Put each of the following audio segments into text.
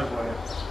Salvo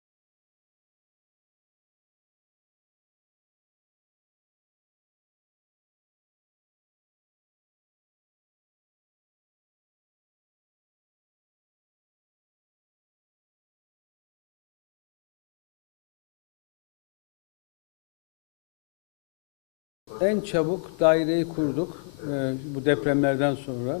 En çabuk daireyi kurduk e, bu depremlerden sonra.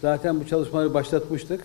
Zaten bu çalışmaları başlatmıştık.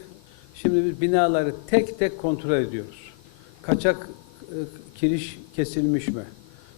Şimdi biz binaları tek tek kontrol ediyoruz. Kaçak e, kiriş kesilmiş mi?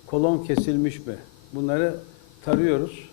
Kolon kesilmiş mi? Bunları tarıyoruz.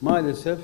Maalesef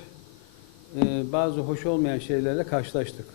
e, bazı hoş olmayan şeylerle karşılaştık.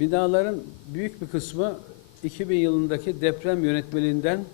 Binaların büyük bir kısmı 2000 yılındaki deprem yönetmeliğinden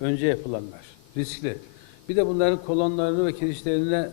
önce yapılanlar. Riskli. Bir de bunların kolonlarını ve kirişlerine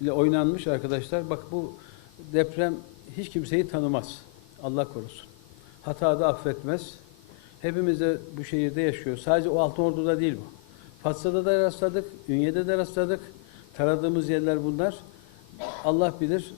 ile oynanmış arkadaşlar. Bak bu deprem hiç kimseyi tanımaz. Allah korusun. Hata da affetmez. Hepimiz de bu şehirde yaşıyoruz. Sadece o Altınordu'da değil bu. Fatsa'da da rastladık, Ünye'de de rastladık. Taradığımız yerler bunlar. Allah bilir.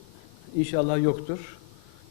İnşallah yoktur.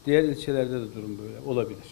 Diğer ilçelerde de durum böyle olabilir.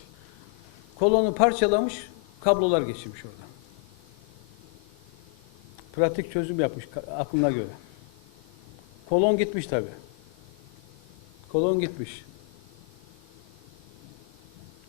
Kolonu parçalamış, kablolar geçirmiş oradan. Pratik çözüm yapmış aklına göre. Kolon gitmiş tabi. Kolon gitmiş.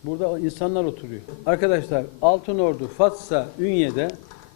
Burada insanlar oturuyor. Arkadaşlar Altınordu, Fatsa, Ünye'de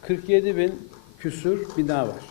47 bin küsür bina var.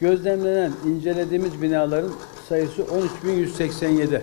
Gözlemlenen, incelediğimiz binaların sayısı 13.187.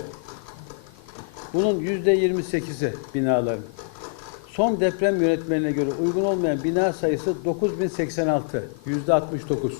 Bunun yüzde 28'i binaların. Son deprem yönetmeliğine göre uygun olmayan bina sayısı 9086, yüzde 69.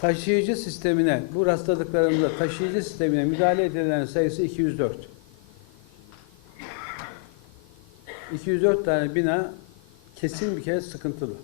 Taşıyıcı sistemine, bu rastladıklarımızda taşıyıcı sistemine müdahale edilen sayısı 204. 204 tane bina kesin bir kere sıkıntılı.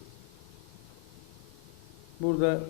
Burada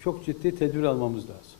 çok ciddi tedbir almamız lazım.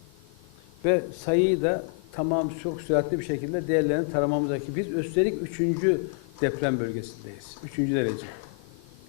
Ve sayıyı da tamam çok süratli bir şekilde değerlerini taramamız lazım. Biz üstelik üçüncü deprem bölgesindeyiz. Üçüncü derece.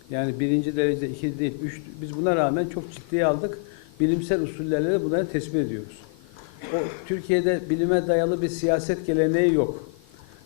Yani birinci derece, iki değil, üç. Biz buna rağmen çok ciddiye aldık. Bilimsel usullerle de bunları tespit ediyoruz. O Türkiye'de bilime dayalı bir siyaset geleneği yok.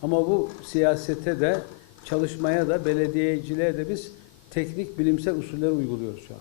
Ama bu siyasete de çalışmaya da belediyeciliğe de biz teknik bilimsel usulleri uyguluyoruz şu an.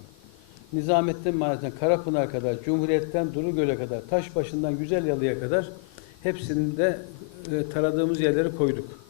Nizamettin Mahallesi'nden Karapınar kadar, Cumhuriyet'ten Durugöl'e kadar, Taşbaşı'ndan Güzelyalı'ya kadar hepsinde e, taradığımız yerleri koyduk.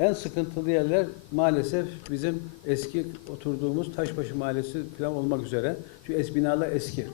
En sıkıntılı yerler maalesef bizim eski oturduğumuz Taşbaşı Mahallesi falan olmak üzere. Çünkü es binalar eski.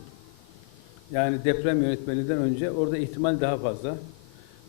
Yani deprem yönetmeliğinden önce orada ihtimal daha fazla.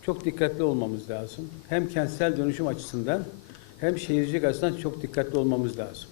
Çok dikkatli olmamız lazım. Hem kentsel dönüşüm açısından hem şehircilik açısından çok dikkatli olmamız lazım.